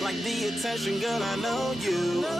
Like the attention, girl, I know you.